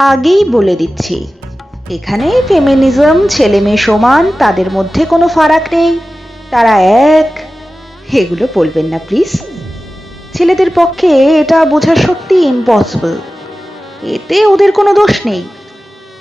আগেই বলে দিচ্ছি, এখানে ফেমিনিজম ছেলে মেয়ে সমান, তাদের মধ্যে কোনো ফারাক নেই। তারা এক। এগুলো বলবেন না প্লিজ ছেলেদের পক্ষে এটা বোঝা সত্যি ইম্পসিবল এতে ওদের কোনো দোষ নেই।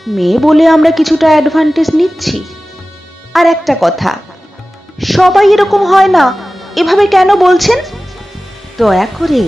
মেয়ে বলে আমরা কিছুটা অ্যাডভান্টেজ নিচ্ছি। আর একটা কথা, সবাই এরকম হয় না? এভাবে কেন বলছেন? দয়া করে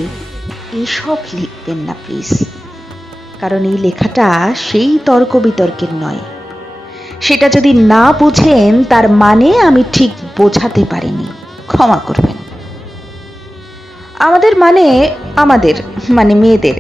এসব লিখবেন না প্লিজ কারণ এই লেখাটা সেই তর্ক বিতর্কের নয়। সেটা যদি না বুঝেন, তার মানে আমি ঠিক বোঝাতে পারিনি। ক্ষমা করবেন। আমাদের মানে আমাদের মানে মেয়েদের।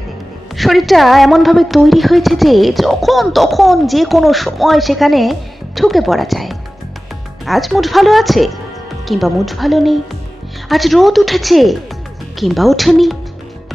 শরীরটা এমনভাবে তৈরি হয়েছে যে যখন তখন যে কোনো সময় সেখানে ঢুকে পড়া যায়। আজ মুড ভালো আছে, কিংবা মুড ভালো নেই। আজ রোদ উঠেছে, কিংবা ওঠেনি।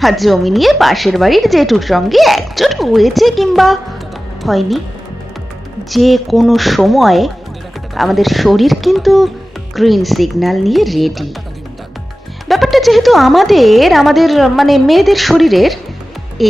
আজ জমি নিয়ে পাশের বাড়ির জেঠুর সঙ্গে একজোট হয়েছে কিংবা হয়নি। যে কোনো সময় আমাদের শরীর কিন্তু গ্রিন সিগন্যাল নিয়ে রেডি ব্যাপারটা যেহেতু আমাদের আমাদের মানে মেয়েদের শরীরের,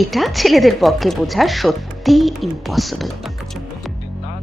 এটা ছেলেদের পক্ষে বোঝা সত্যি ইম্পসিবল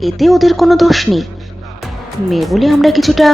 এতে ওদের কোনো দোষ নেই। মেয়ে বলে আমরা কিছুটা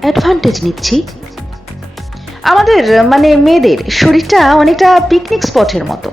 অ্যাডভান্টেজ নিচ্ছি। আমাদের মানে মেয়েদের শরীরটা অনেকটা পিকনিক স্পটের মতো।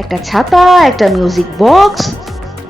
একটা ছাতা, একটা মিউজিক বক্স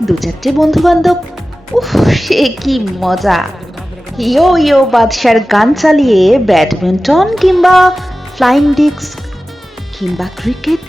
দু চারটে বন্ধু বান্ধব উফ, সে কি মজা। ইয়ো ইয়ো, বাদশার গান চালিয়ে ব্যাডমিন্টন কিংবা ফ্লাইং ডিস্ক কিংবা ক্রিকেট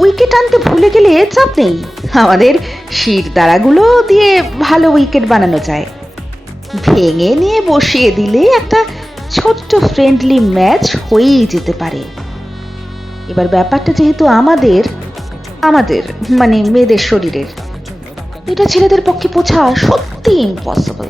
উইকেট আনতে ভুলে গেলে চাপ নেই। আমাদের শির দ্বারাগুলো দিয়ে ভালো উইকেট বানানো যায়। ভেঙে নিয়ে বসিয়ে দিলে একটা ছোট্ট ফ্রেন্ডলি ম্যাচ হয়েই যেতে পারে। এবার ব্যাপারটা যেহেতু আমাদের আমাদের মানে মেয়েদের শরীরের, এটা ছেলেদের পক্ষে বোঝা সত্যি ইম্পসিবল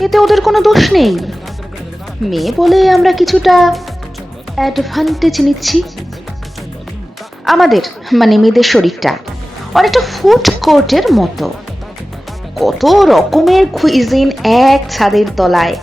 এতে ওদের কোনো দোষ নেই। মেয়ে বলে আমরা কিছুটা অ্যাডভান্টেজ নিচ্ছি। আমাদের মানে মেয়েদের শরীরটা অনেকটা ফুড কোর্টের মতো। কত রকমের কুইজিন এক ছাদের তলায়।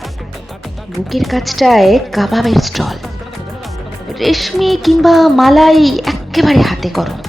বুকের কাছটায় কাবাবের স্টল। রেশমি কিংবা মালাই একেবারে হাতে গরম।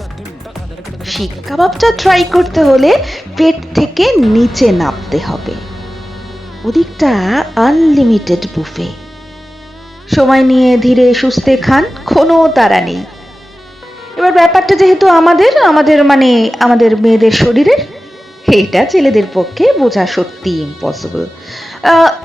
শিক কাবাবটা ট্রাই করতে হলে পেট থেকে নিচে নামতে হবে। ওদিকটা আনলিমিটেড বুফে সময় নিয়ে ধীরে সুস্থে খান, কোনো তারা নেই। এবার ব্যাপারটা যেহেতু আমাদের আমাদের মানে আমাদের মেয়েদের শরীরের এটা ছেলেদের পক্ষে বোঝা সত্যি ইম্পসিবল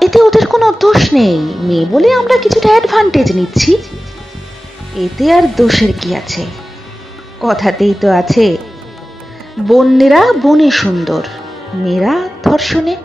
এতে ওদের কোনো দোষ নেই। মেয়ে বলে আমরা কিছুটা অ্যাডভান্টেজ নিচ্ছি। এতে আর দোষের কি আছে? কথাতেই তো আছে। বন্যেরা বনে সুন্দর, মেয়েরা ধর্ষণে।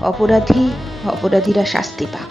অপরাধী, অপরাধীরা শাস্তি পাক।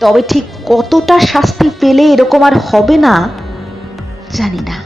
তবে ঠিক কতটা শাস্তি পেলে এরকম আর হবে না, জানি না।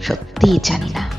সত্যিই জানি না।